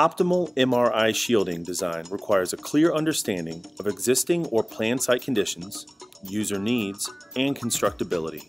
Optimal MRI shielding design requires a clear understanding of existing or planned site conditions, user needs, and constructability.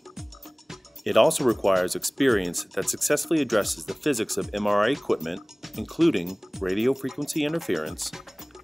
It also requires experience that successfully addresses the physics of MRI equipment, including radio frequency interference,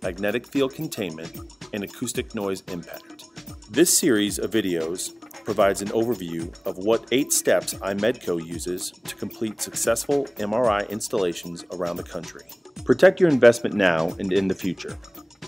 magnetic field containment, and acoustic noise impact. This series of videos provides an overview of what eight steps IMEDCO uses to complete successful MRI installations around the country. Protect your investment now and in the future.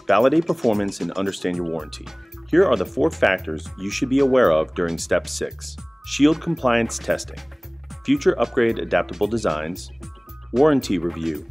Validate performance and understand your warranty. Here are the four factors you should be aware of during Step 6 Shield Compliance Testing, Future Upgrade Adaptable Designs, Warranty Review,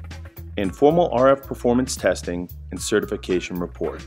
and Formal RF Performance Testing and Certification Report.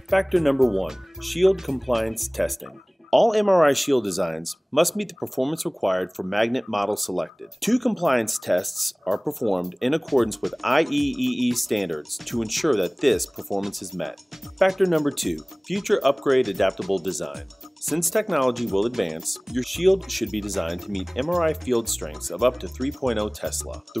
Factor number one Shield Compliance Testing. All MRI shield designs must meet the performance required for magnet model selected. Two compliance tests are performed in accordance with IEEE standards to ensure that this performance is met. Factor number two, future upgrade adaptable design. Since technology will advance, your shield should be designed to meet MRI field strengths of up to 3.0 Tesla. The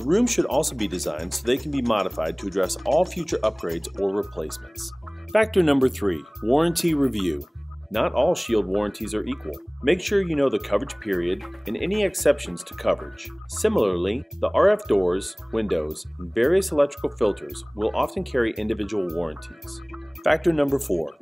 room should also be designed so they can be modified to address all future upgrades or replacements. Factor number three, warranty review. Not all Shield warranties are equal. Make sure you know the coverage period and any exceptions to coverage. Similarly, the RF doors, windows, and various electrical filters will often carry individual warranties. Factor number 4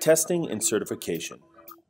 Testing and Certification.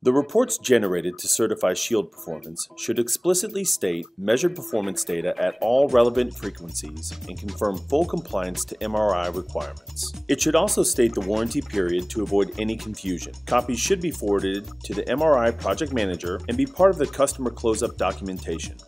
The reports generated to certify Shield performance should explicitly state measured performance data at all relevant frequencies and confirm full compliance to MRI requirements. It should also state the warranty period to avoid any confusion. Copies should be forwarded to the MRI project manager and be part of the customer close-up documentation.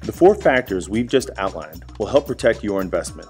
The four factors we've just outlined will help protect your investment.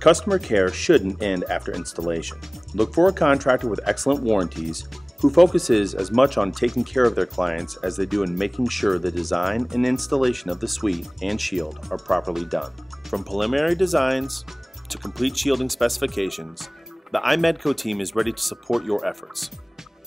Customer care shouldn't end after installation. Look for a contractor with excellent warranties who focuses as much on taking care of their clients as they do in making sure the design and installation of the suite and shield are properly done. From preliminary designs to complete shielding specifications, the IMEDCO team is ready to support your efforts.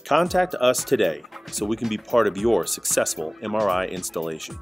Contact us today so we can be part of your successful MRI installation.